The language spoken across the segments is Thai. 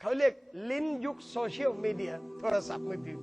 เขาเรียกลิ้นยุคโซเชียลมีเดียโทรศัพท์มือถือ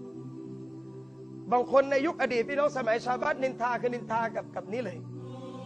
บางคนในยุคอดีตพี่น้องสมัยชาวบ้านนินทาคือนินทากับกับนี้เลย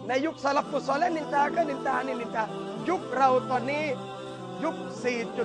ในยุคสลับกุศลและนินทาก็นินทานี่นินทา ยุคเราตอนนี้ยุค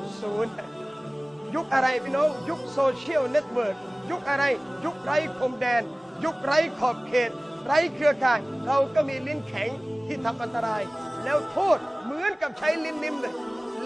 4.0 ยุคอะไรพี่น้อง ยุคโซเชียลเน็ตเวิร์กยุคอะไร ยุคไร้พรมแดน ยุคไร้ขอบเขต ไร้เครือข่าย เราก็มีลิ้นแข็งที่ทำอันตราย แล้วโทษเหมือนกับใช้ลิ้นนิ่มเลย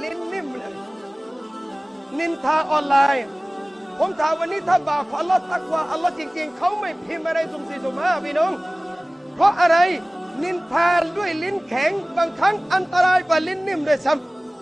ลิ้นนิ่ม นินทาออนไลน์ ผมถามวันนี้ถ้าบาปของอัลลอฮ์ตักว่าอัลลอฮ์จริง ๆ เขาไม่พิมพ์อะไรสุ่มสี่สุ่มห้าพี่น้อง เพราะอะไรนินทาด้วยลิ้นแข็งบางครั้งอันตรายกว่าลิ้นนิ่มด้วยซ้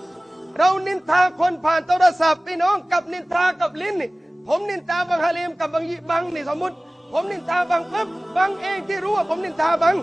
ำเรานินทาคนผ่านโทรศัพท์พี่น้องกับนินทากับลิ้นนี่ผมนินทาบางฮาเลมกับบางยิบังนี่สมมติ ผมนินทาบางปุ๊บบางเองที่รู้ว่าผมนินทาบาง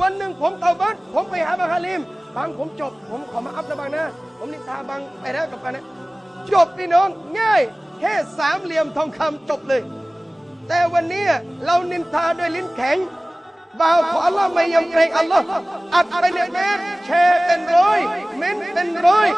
วันหนึ่งผมเตาบัตผมไปหาบางฮาเลมบางผมจบ ผมขอมาอัพนะบางนะ ผมนินทาบางไปแล้วกับกันนะ จบพี่น้องง่าย แค่สามเหลี่ยมทองคำจบเลย แต่วันนี้เรานินทาด้วยลิ้นแข็งบ่าวขอลลอไม่ยำเกรงอัลลอฮ์อัดไปเนี่ยแม้แชร์เป็นร้อยเม้นเป็นร้อย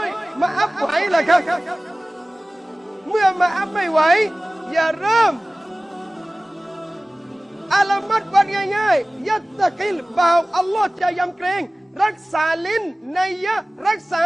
มาอัพไหวเหรอครับ เมื่อมาอัพไม่ไหว อย่าเริ่มอาลามัดวันง่ายๆยัตตะกิลบ่าวอัลลอฮ์จะยำเกรง รักษาลิ้นในยะรักษา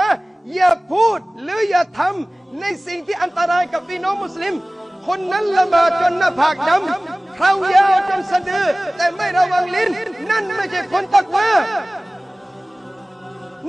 อย่าพูดหรืออย่าทำ ในสิ่งที่อันตรายกับพี่น้องมุสลิม คนนั้นละหมาดจนหน้าผากดำเครายาวจนสะดือ แต่ไม่ระวังลิ้น นั่นไม่ใช่คนตักวา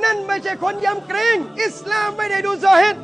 นั่นไม่ใช่คนยำเกรงอิสลามไม่ได้ดูซอฮิด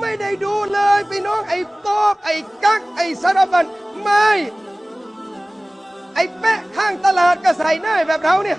ไม่ได้ดูเลยพี่น้องไอ้ตอบไอ้กักไอ้สารบันไม่ ไอ้แปะข้างตลาดก็ใส่หน้าแบบเราเนี่ย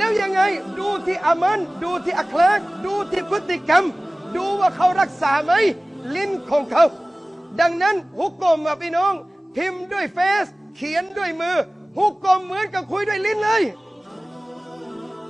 แล้วยังไงดูที่อามัน ดูที่อัคลากดูที่พฤติกรรม ดูว่าเขารักษาไหม ลิ้นของเขา ดังนั้นฮุกกลมอะพี่น้อง พิมพ์ด้วยเฟซเขียนด้วยมือฮุกกลมเหมือนกับคุยด้วยลิ้นเลย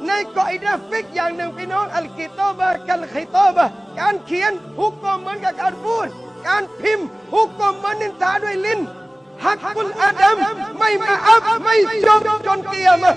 ในกออิดะห์ฟิกอย่างหนึ่งพี่น้องอัลกิโตบะกัลคิตบะการเขียนฮุกกลมเหมือนกับการพูด การพิมพ์ฮุกกลมเหมือนนินทาด้วยลิ้นฮักกุลอาดัมไม่มาอัพไม่จบจนเกียามา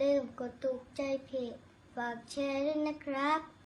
ลืมกดถูกใจเพจฝากแชร์ด้วยนะครับ